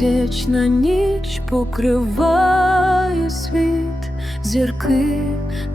Місячна ніч покриває світ, зірки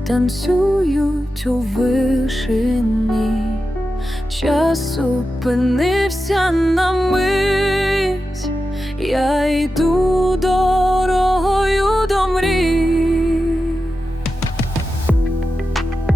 танцюють у вишині. Час опинився на мить, я йду дорогою до мрій.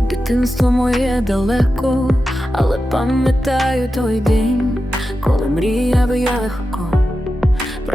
Дитинство моє далеко, але пам'ятаю той день, коли мріяв я легко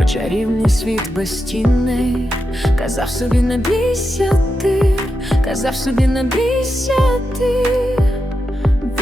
про чарівний світ безстінний. Казав собі, не бійся ти, казав собі, не бійся ти,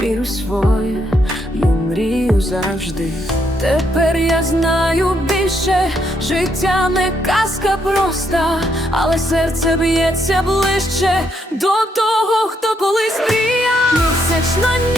вірю в своє і мрію завжди. Тепер я знаю більше, життя не казка проста, але серце б'ється ближче до того, хто колись мріяв. Місячна ніч,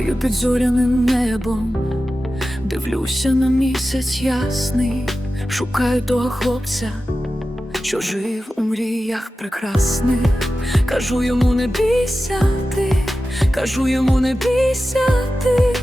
Стою під зоряним небом, дивлюся на місяць ясний, шукаю того хлопця, що жив у мріях прекрасних. Кажу йому, не бійся ти, кажу йому, не бійся ти,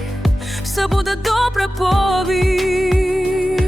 все буде добре повір.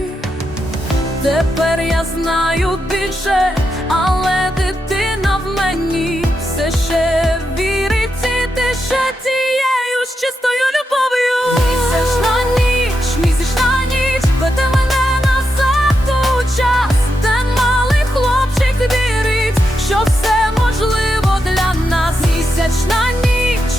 Тепер я знаю більше,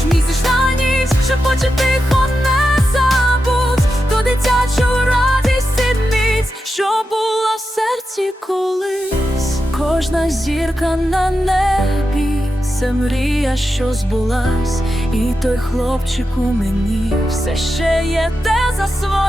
місячна ніч, шепоче тихо не забудь то дитячу радість і що була в серці колись. Кожна зірка на небі, це мрія, що збулась, і той хлопчик у мені все ще є те за своїм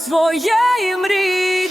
своєї мрії.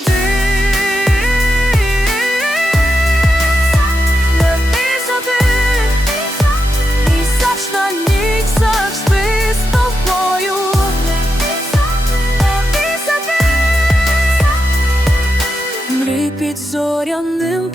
Під зоряним